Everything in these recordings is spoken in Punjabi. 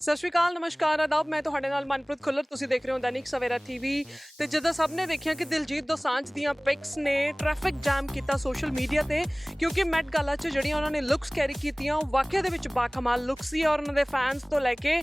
ਸਤਿ ਸ਼੍ਰੀ ਅਕਾਲ, ਨਮਸਕਾਰ, ਆਦਾਬ। ਮੈਂ ਤੁਹਾਡੇ ਨਾਲ ਮਨਪ੍ਰੀਤ ਖੁੱਲਰ। ਤੁਸੀਂ ਦੇਖ ਰਹੇ ਹੋ ਦੈਨਿਕ ਸਵੇਰਾ ਟੀਵੀ ਤੇ ਜਦੋਂ ਸਭ ਨੇ ਦੇਖਿਆ ਕਿ ਦਿਲਜੀਤ ਦੋਸਾਂਝ ਦੀਆਂ ਪਿਕਸ ਨੇ ਟ੍ਰੈਫਿਕ ਜਾਮ ਕੀਤਾ ਸੋਸ਼ਲ ਮੀਡੀਆ ਤੇ, ਕਿਉਂਕਿ ਮੈਟ ਗਾਲਾ 'ਚ ਜਿਹੜੀਆਂ ਉਹਨਾਂ ਨੇ ਲੁੱਕਸ ਕੈਰੀ ਕੀਤੀਆਂ, ਉਹ ਵਾਕਿਆ ਦੇ ਵਿੱਚ ਬਾਕਮਾਲ ਲੁੱਕਸ ਸੀ ਔਰ ਉਹਨਾਂ ਦੇ ਫੈਨਸ ਤੋਂ ਲੈ ਕੇ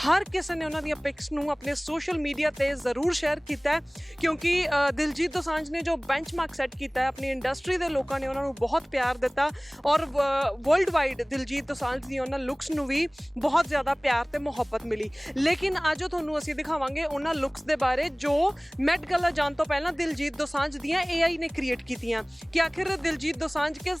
ਹਰ ਕਿਸੇ ਨੇ ਉਹਨਾਂ ਦੀਆਂ ਪਿਕਸ ਨੂੰ ਆਪਣੇ ਸੋਸ਼ਲ ਮੀਡੀਆ ਤੇ ਜ਼ਰੂਰ ਸ਼ੇਅਰ ਕੀਤਾ ਕਿਉਂਕਿ ਦਿਲਜੀਤ ਦੋਸਾਂਝ ਨੇ ਜੋ ਬੈਂਚਮਾਰਕ ਸੈੱਟ ਕੀਤਾ ਹੈ, ਆਪਣੀ ਇੰਡਸਟਰੀ ਦੇ ਲੋਕਾਂ ਨੇ ਉਹਨਾਂ ਨੂੰ ਬਹੁਤ ਪਿਆਰ ਦਿੱਤਾ ਔਰ ਵਰਲਡ ਵਾਈਡ ਦਿਲਜੀਤ ਦੋਸਾਂਝ ਦੀਆਂ ਉਹਨਾਂ ਲੁੱਕਸ ਨੂੰ ਵੀ ਬਹੁਤ ਜ਼ਿਆਦਾ ਪਿਆਰ ਤੇ ਮੁਹੱਬਤ ਮਿਲੀ। ਲੇਕਿਨ ਅੱਜ ਉਹ ਤੁਹਾਨੂੰ ਅਸੀਂ ਦਿਖਾਵਾਂਗੇ ਉਹਨਾਂ ਲੁੱਕਸ ਦੇ ਬਾਰੇ ਜੋ ਮੈਟ ਗਾਲਾ ਜਾਣ ਤੋਂ ਪਹਿਲਾਂ ਦਿਲਜੀਤ ਦੋਸਾਂਝ ਦੀਆਂ AI ਨੇ ਕ੍ਰੀਏਟ ਕੀਤੀਆਂ। ਕਿ ਆਖਿਰ ਦਿਲਜੀਤ ਦੋਸਾਂਝ ਕਿਸ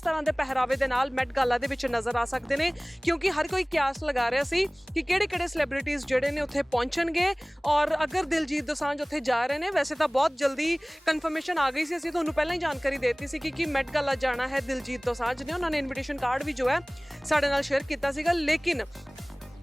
ਤਰ੍ਹਾਂ ਦੇ ਪਹਿਰਾਵੇ ਦੇ ਨਾਲ ਮੈਟ ਗਾਲਾ ਦੇ ਵਿੱਚ ਨਜ਼ਰ ਆ ਸਕਦੇ ਨੇ? ਕਿਉਂਕਿ ਹਰ ਕੋਈ ਕਿਆਸ ਲਗਾ ਰਿਹਾ ਸੀ ਕਿ ਕਿਹੜੇ-ਕਿਹੜੇ ਸੈਲੀਬ੍ਰਿਟੀਜ਼ ਜਿਹੜੇ ਨੇ ਉੱਥੇ ਪਹੁੰਚਣਗੇ। ਔਰ ਅਗਰ ਦਿਲਜੀਤ ਦੋਸਾਂਝ ਉੱਥੇ ਜਾ ਰਹੇ ਨੇ, ਵੈਸੇ ਤਾਂ ਬਹੁਤ ਜਲਦੀ ਕਨਫਰਮੇਸ਼ਨ ਆ ਗਈ ਸੀ। ਅਸੀਂ ਤੁਹਾਨੂੰ ਪਹਿਲਾਂ ਹੀ ਜਾਣਕਾਰੀ ਦੇ ਦਿੱਤੀ ਸੀ ਕਿ ਕਿ ਮੈਟ ਗਾਲਾ ਜਾਣਾ ਹੈ ਦਿਲਜੀਤ ਦੋਸਾਂਝ ਨੇ। ਉਹਨਾਂ ਨੇ ਇਨਵੀਟੇਸ਼ਨ ਕਾਰਡ ਵੀ ਜੋ ਹੈ ਸਾਡੇ ਨਾਲ ਸ਼ੇਅਰ ਕੀਤਾ ਸੀਗਾ। ਲੇਕਿਨ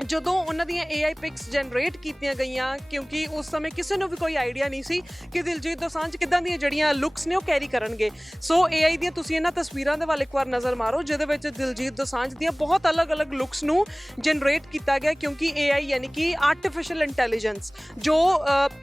ਜਦੋਂ ਉਹਨਾਂ ਦੀਆਂ AI ਪਿਕਸ ਜਨਰੇਟ ਕੀਤੀਆਂ ਗਈਆਂ, ਕਿਉਂਕਿ ਉਸ ਸਮੇਂ ਕਿਸੇ ਨੂੰ ਵੀ ਕੋਈ ਆਈਡੀਆ ਨਹੀਂ ਸੀ ਕਿ ਦਿਲਜੀਤ ਦੋਸਾਂਝ ਕਿਦਾਂ ਦੀਆਂ ਜਿਹੜੀਆਂ ਲੁੱਕਸ ਨੇ ਉਹ ਕੈਰੀ ਕਰਨਗੇ। ਸੋ AI ਦੀਆਂ ਤੁਸੀਂ ਇਹਨਾਂ ਤਸਵੀਰਾਂ ਦੇ ਵੱਲ ਇੱਕ ਵਾਰ ਨਜ਼ਰ ਮਾਰੋ, ਜਿਹਦੇ ਵਿੱਚ ਦਿਲਜੀਤ ਦੋਸਾਂਝ ਦੀਆਂ ਬਹੁਤ ਅਲੱਗ-ਅਲੱਗ ਲੁੱਕਸ ਨੂੰ ਜਨਰੇਟ ਕੀਤਾ ਗਿਆ, ਕਿਉਂਕਿ AI ਯਾਨੀ ਕਿ ਆਰਟੀਫੀਸ਼ੀਅਲ ਇੰਟੈਲੀਜੈਂਸ ਜੋ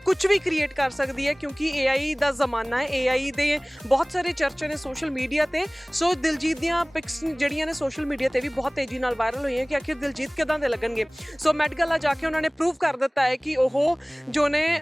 ਕੁਝ ਵੀ ਕ੍ਰੀਏਟ ਕਰ ਸਕਦੀ ਹੈ, ਕਿਉਂਕਿ AI ਦਾ ਜ਼ਮਾਨਾ ਹੈ AI ਦੇ ਬਹੁਤ ਸਾਰੇ ਚਰਚੇ ਨੇ ਸੋਸ਼ਲ ਮੀਡੀਆ ਤੇ। ਸੋ ਦਿਲਜੀਤ ਦੀਆਂ ਪਿਕਸ ਜਿਹੜੀਆਂ ਨੇ ਸੋਸ਼ਲ ਮੀਡੀਆ ਤੇ ਵੀ ਬਹੁਤ ਤੇਜ਼ੀ ਨਾਲ ਵਾਇਰਲ ਹੋਈਆਂ ਕਿ ਆਖਿਰ ਦਿਲਜੀਤ ਕਿਦਾਂ ਦੇ ਲੱਗਣਗੇ। ਸੋ ਮੈਡਗਲਾ ਜਾ ਕੇ ਉਹਨਾਂ ਨੇ ਪ੍ਰੂਵ ਕਰ ਦਿੱਤਾ ਹੈ ਕਿ ਉਹ ਜੋ ਨੇ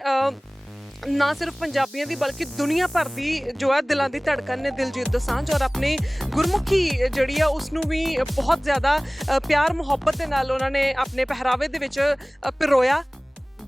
ਨਾ ਸਿਰਫ ਪੰਜਾਬੀਆਂ ਦੀ ਬਲਕਿ ਦੁਨੀਆ ਭਰ ਦੀ ਜੋ ਹੈ ਦਿਲਾਂ ਦੀ ਧੜਕਨ ਨੇ ਦਿਲਜੀਤ ਦੋਸਾਂਝ ਔਰ ਆਪਣੀ ਗੁਰਮੁਖੀ ਜਿਹੜੀ ਆ ਉਸ ਨੂੰ ਵੀ ਬਹੁਤ ਜ਼ਿਆਦਾ ਅ, ਪਿਆਰ ਮੁਹੱਬਤ ਦੇ ਨਾਲ ਉਹਨਾਂ ਨੇ ਆਪਣੇ ਪਹਿਰਾਵੇ ਦੇ ਵਿੱਚ ਪਿਰੋਇਆ।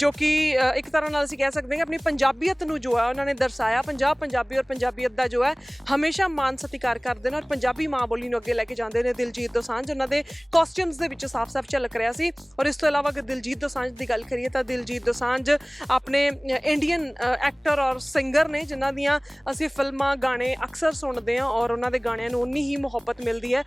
ਜੋ ਕਿ ਇੱਕ ਤਰ੍ਹਾਂ ਨਾਲ ਅਸੀਂ ਕਹਿ ਸਕਦੇ ਹਾਂ ਕਿ ਆਪਣੀ ਪੰਜਾਬੀਅਤ ਨੂੰ ਜੋ ਹੈ ਉਹਨਾਂ ਨੇ ਦਰਸਾਇਆ। ਪੰਜਾਬ ਪੰਜਾਬੀ ਔਰ ਪੰਜਾਬੀਅਤ ਦਾ ਜੋ ਹੈ, ਹਮੇਸ਼ਾ ਮਾਨ ਸਤਿਕਾਰ ਕਰਦੇ ਨੇ ਔਰ ਪੰਜਾਬੀ ਮਾਂ ਬੋਲੀ ਨੂੰ ਅੱਗੇ ਲੈ ਕੇ ਜਾਂਦੇ ਨੇ ਦਿਲਜੀਤ ਦੋਸਾਂਝ ਉਹਨਾਂ ਦੇ ਕਾਸਟਿਊਮਸ ਦੇ ਵਿੱਚ ਸਾਫ਼-ਸਾਫ਼ ਝਲਕ ਰਿਹਾ ਸੀ। ਔਰ ਇਸ ਤੋਂ ਇਲਾਵਾ ਅਗਰ ਦਿਲਜੀਤ ਦੋਸਾਂਝ ਦੀ ਗੱਲ ਕਰੀਏ ਤਾਂ ਦਿਲਜੀਤ ਦੋਸਾਂਝ ਆਪਣੇ ਇੰਡੀਅਨ ਐਕਟਰ ਔਰ ਸਿੰਗਰ ਨੇ, ਜਿਨ੍ਹਾਂ ਦੀਆਂ ਅਸੀਂ ਫਿਲਮਾਂ, ਗਾਣੇ ਅਕਸਰ ਸੁਣਦੇ ਹਾਂ ਔਰ ਉਹਨਾਂ ਦੇ ਗਾਣਿਆਂ ਨੂੰ ਉਨੀ ਹੀ ਮੁਹੱਬਤ ਮਿਲਦੀ ਹੈ,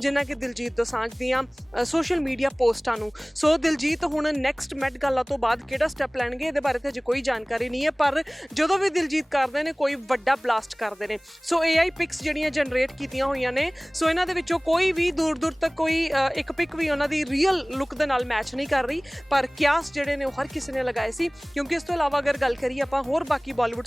ਜਿੰਨਾ ਕਿ ਦਿਲਜੀਤ ਦੋਸਾਂਝ ਦੀਆਂ ਸੋਸ਼ਲ ਮੀਡੀਆ ਪੋਸਟਾਂ ਨੂੰ। ਸੋ ਦਿਲਜੀਤ, ਹੁਣ ਨੈਕਸਟ ਮੈਟ ਗਾਲਾ ਤੋਂ ਬਾਅਦ ਕਿਹੜਾ ਸਟੈਪ ਲੈਣਗੇ, ਇਹਦੇ ਬਾਰੇ ਤੇ ਅਜੇ ਕੋਈ ਜਾਣਕਾਰੀ ਨਹੀਂ ਹੈ, ਪਰ ਜਦੋਂ ਵੀ ਦਿਲਜੀਤ ਕਰਦੇ ਨੇ, ਕੋਈ ਵੱਡਾ ਬਲਾਸਟ ਕਰਦੇ ਨੇ। ਸੋ AI ਪਿਕਸ ਜਿਹੜੀਆਂ ਜਨਰੇਟ ਕੀਤੀਆਂ ਹੋਈਆਂ ਨੇ ਸੋ ਇਹਨਾਂ ਦੇ ਵਿੱਚੋਂ ਕੋਈ ਵੀ ਦੂਰ ਦੂਰ ਤੱਕ ਕੋਈ ਇੱਕ ਪਿਕ ਵੀ ਉਹਨਾਂ ਦੀ ਰੀਅਲ ਲੁੱਕ ਦੇ ਨਾਲ ਮੈਚ ਨਹੀਂ ਕਰ ਰਹੀ, ਪਰ ਕਿਆਸ ਜਿਹੜੇ ਨੇ ਉਹ ਹਰ ਕਿਸੇ ਨੇ ਲਗਾਏ ਸੀ, ਕਿਉਂਕਿ ਇਸ ਤੋਂ ਇਲਾਵਾ ਅਗਰ ਗੱਲ ਕਰੀਏ ਆਪਾਂ ਹੋਰ ਬਾਕੀ ਬਾਲੀਵੁੱਡ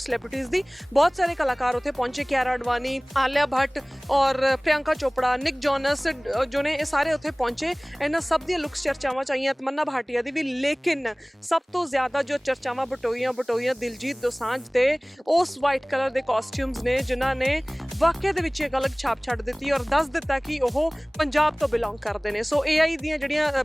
ਸੈਲੀਬ੍ਰਿਟੀਜ਼ ਦੀ, ਬਹੁਤ ਸਾਰੇ ਕਲਾਕਾਰ ਉੱਥੇ ਪਹੁੰਚੇ, ਕਿਆਰਾ ਅਡਵਾਨੀ, ਆਲਿਆ ਭੱਟ ਔਰ ਪ੍ਰਿਯੰਕਾ ਚੋਪੜਾ, ਨਿਕ ਜੋਨਸ ਜੋ ਨੇ ਇਹ ਸਾਰੇ ਉੱਥੇ ਪਹੁੰਚੇ। ਇਹਨਾਂ ਸਭ ਦੀਆਂ ਲੁੱਕਸ ਚਰਚਾਵਾਂ ਚਾਹੀਆਂ ਤਮੰਨਾ ਭਾਟੀਆ ਦੀ ਵੀ, ਲੇਕਿਨ ਸਭ ਤੋਂ ਜ਼ਿਆਦਾ ਜੋ ਚਰਚਾਵਾਂ ਬਟੋਈਆਂ ਬਟੋਈਆਂ ਦਿਲਜੀਤ ਦੋਸਾਂਝ ਤੇ ਉਸ ਵਾਈਟ ਕਲਰ ਦੇ ਕਾਸਟਿਊਮਸ ਨੇ, ਜਿਨ੍ਹਾਂ ਨੇ ਵਾਕਿਆ ਦੇ ਵਿੱਚ ਇੱਕ ਅਲੱਗ ਛਾਪ ਛੱਡ ਦਿੱਤੀ ਔਰ ਦੱਸ ਦਿੱਤਾ ਕਿ ਉਹ ਪੰਜਾਬ ਤੋਂ ਬਿਲੋਂਗ ਕਰਦੇ ਨੇ। ਸੋ AI ਦੀਆਂ ਜਿਹੜੀਆਂ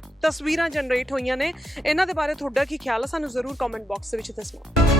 ਤਸਵੀਰਾਂ ਜਨਰੇਟ ਹੋਈਆਂ ਨੇ, ਇਹਨਾਂ ਦੇ ਬਾਰੇ ਤੁਹਾਡਾ ਕੀ ਖਿਆਲ ਹੈ ਸਾਨੂੰ ਜ਼ਰੂਰ ਕਮੈਂਟ ਬਾਕਸ ਦੇ ਵਿੱਚ ਦੱਸਣਾ